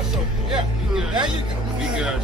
Yeah, we good. There you go. We good.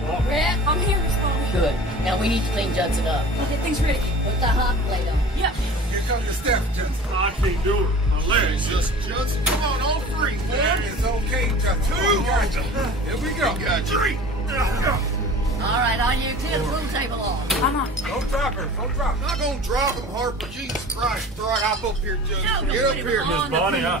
Red, I'm here, Miss Good. Now we need to clean Judson up. Okay, things ready. Put the hot plate on. Yep. Here comes the step, Judson. I can't do it. My legs. Just, Judson, come on, all three. One. is okay, Judson. Two. We got. Here we go. We got you. Three. All right, on you, clear the pool table off. I'm on. Don't drop her. Don't drop I'm not gonna drop him, Harper. Jesus Christ. All right, hop up here, Judson. No, don't Get up put him here. on the Bonnie, pool I-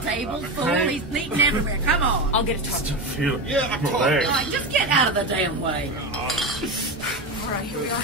table. I Fool, can't. he's bleeding everywhere. Come on. I'll get a tarp. feel it. Yeah, I My caught legs. All right, just get out of the damn way. All right, here we are.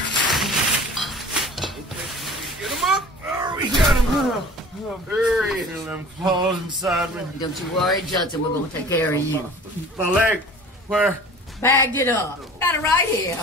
Get him up. Oh, we got him. There he is. Feel them claws inside me. Don't you worry, Judson. We're going to take care of you. My leg. Where? Bagged it up. Got it right here.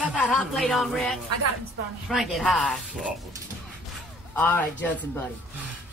Got that hot plate on, Rick? I got it, spun. Frank it high. All right, Judson, buddy.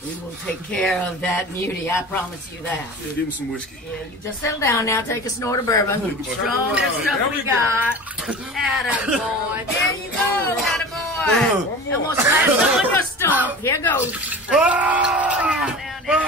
We will take care of that mutie. I promise you that. Yeah, give him some whiskey. Yeah, you just settle down now. Take a snort of bourbon. Strongest stuff we got. Attaboy. There you go, attaboy. It won't smash on your stump. Here goes. Ah! Down, down, down.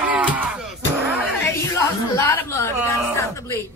Ah! Hey, you lost a lot of blood. You gotta stop the bleeding.